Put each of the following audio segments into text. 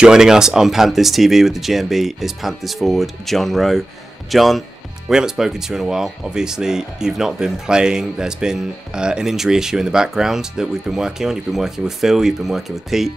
Joining us on Panthers TV with the GMB is Panthers forward Jon Rheault. Jon, we haven't spoken to you in a while. Obviously, you've not been playing. There's been uh, an injury issue in the background that we've been working on. You've been working with Phil, you've been working with Pete.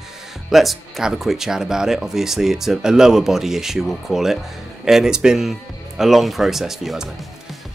Let's have a quick chat about it. Obviously, it's a, a lower body issue, we'll call it. And it's been a long process for you, hasn't it?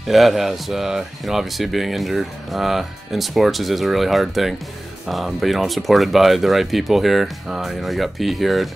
Yeah, it has. Uh, you know, obviously being injured uh, in sports is, is, a really hard thing. Um, but you know, I'm supported by the right people here. Uh, you know, you got Pete here at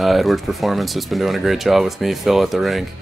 uh, Edwards Performance that's been doing a great job with me. Phil at the rink.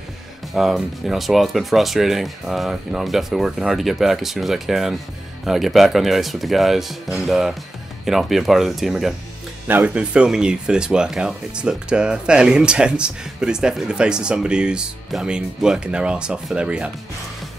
Um, you know, so while it's been frustrating, uh, you know, I'm definitely working hard to get back as soon as I can, uh, get back on the ice with the guys, and you know, be a part of the team again. Now we've been filming you for this workout. It's looked uh, fairly intense, but it's definitely the face of somebody who's, I mean, working their ass off for their rehab.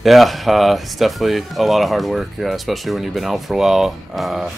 Yeah, uh, it's definitely a lot of hard work, uh, especially when you've been out for a while uh,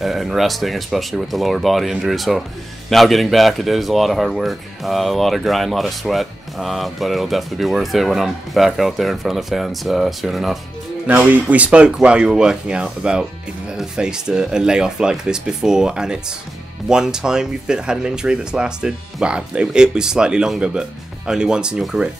and resting, especially with the lower body injury. So now getting back, it is a lot of hard work, uh, a lot of grind, a lot of sweat, uh, but it'll definitely be worth it when I'm back out there in front of the fans uh, soon enough. Now we, we spoke while you were working out about if you've never faced a, a layoff like this before, and it's one time you've been, had an injury that's lasted. Well, it, it was slightly longer, but only once in your career.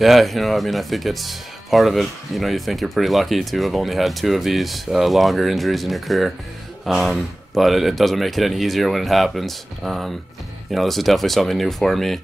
Yeah, you know, I mean, I think it's part of it, you know, you think you're pretty lucky to have only had two of these uh, longer injuries in your career. Um, but it, it, doesn't make it any easier when it happens. Um, you know, this is definitely something new for me.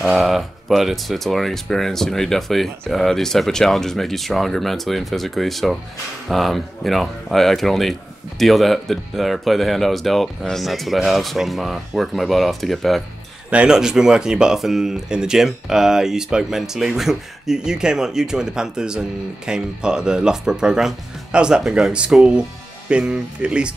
Uh, but it's it's a learning experience. You know, you definitely uh, these type of challenges make you stronger mentally and physically. So, um, you know, I, I, can only deal that or play the hand I was dealt, and that's what I have. So I'm uh, working my butt off to get back. Now you've not just been working your butt off in in the gym. Uh, you spoke mentally. you, you came on. You joined the Panthers and came part of the Loughborough program. How's that been going? School been at least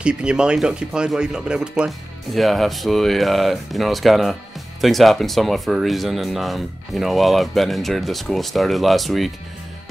keeping your mind occupied while you've not been able to play? Yeah, absolutely. Uh, you know, it's kind of things happen somewhat for a reason, and um, you know, while I've been injured, the school started last week.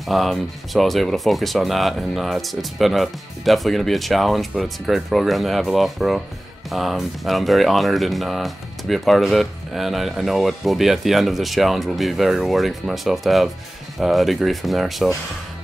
Um, so I was able to focus on that, and uh, it's, it's been a definitely going to be a challenge, but it's a great program they have at Loughborough, um, and I'm very honored and uh, to be a part of it. And I, I, know what will be at the end of this challenge will be very rewarding for myself to have uh, a degree from there. So.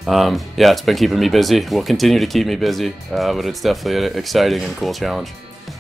Um, yeah, it's been keeping me busy. Will continue to keep me busy, uh, but it's definitely an exciting and cool challenge.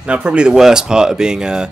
Now, probably the worst part of being uh,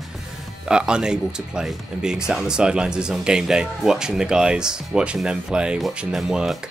uh, unable to play and being sat on the sidelines is on game day, watching the guys, watching them play, watching them work.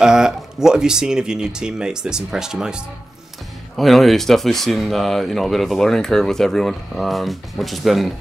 Uh, what have you seen of your new teammates that's impressed you most? Well, you know, you've definitely seen uh, you know a bit of a learning curve with everyone, um, which has been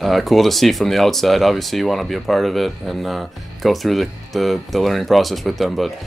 uh, cool to see from the outside. Obviously, you want to be a part of it and uh, go through the, the, the, learning process with them. But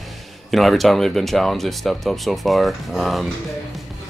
you know, every time they've been challenged, they've stepped up so far. Um,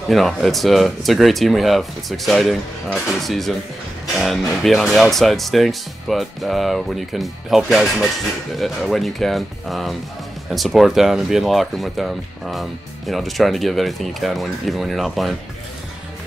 you know, it's a it's a great team we have. It's exciting uh, for the season, and being on the outside stinks. But uh, when you can help guys as much as uh, when you can, um, and support them and be in the locker room with them. Um, you know, just trying to give anything you can when even when you're not playing.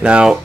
Now,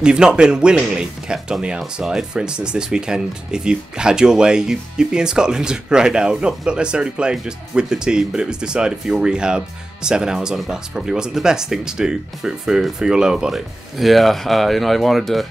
you've not been willingly kept on the outside. For instance, this weekend, if you had your way, you, would be in Scotland right now. Not not necessarily playing just with the team, but it was decided for your rehab. Seven hours on a bus probably wasn't the best thing to do for, for, for your lower body. Yeah, uh, you know, I wanted to.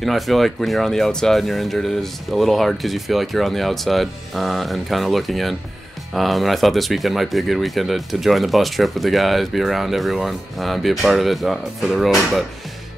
You know, I feel like when you're on the outside and you're injured, it is a little hard because you feel like you're on the outside uh, and kind of looking in. Um, and I thought this weekend might be a good weekend to, to join the bus trip with the guys, be around everyone, uh, be a part of it uh, for the road. But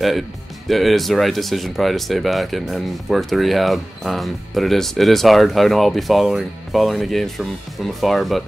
it, it is the right decision probably to stay back and, and work the rehab. Um, but it is it is hard. I know I'll be following following the games from, from afar, but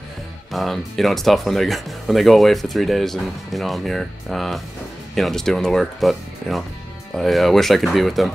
um, you know it's tough when they go, when they go away for three days and you know I'm here, uh, you know just doing the work. But you know I uh, wish I could be with them.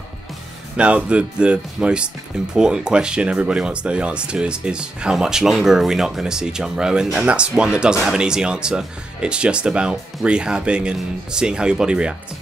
Now, the, the most important question everybody wants the answer to is, is how much longer are we not going to see Jon Rheault? And, and that's one that doesn't have an easy answer. It's just about rehabbing and seeing how your body reacts.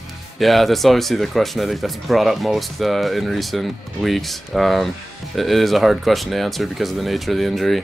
Yeah, that's obviously the question I think that's brought up most uh, in recent weeks. Um, it is a hard question to answer because of the nature of the injury.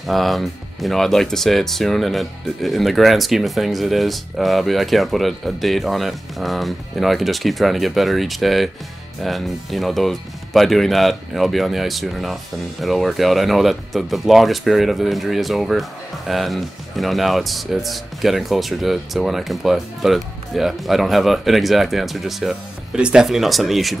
Um, you know, I'd like to say it soon, and it, in the grand scheme of things, it is. Uh, but I can't put a, a date on it. Um, you know, I can just keep trying to get better each day and you know those by doing that you know, I'll be on the ice soon enough and it'll work out. I know that the, the longest period of the injury is over and you know now it's it's getting closer to, to when I can play but it, yeah I don't have a, an exact answer just yet. But it's definitely not something you should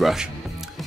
rush.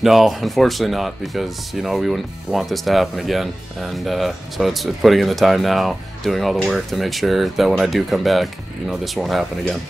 No, unfortunately not because you know we wouldn't want this to happen again and uh, so it's, it's putting in the time now doing all the work to make sure that when I do come back you know this won't happen again.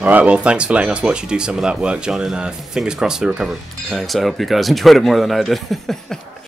All right, well, thanks for letting us watch you do some of that work, Jon, and uh, fingers crossed for the recovery. Thanks. I hope you guys enjoyed it more than I did.